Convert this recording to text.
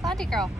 Blondie girl.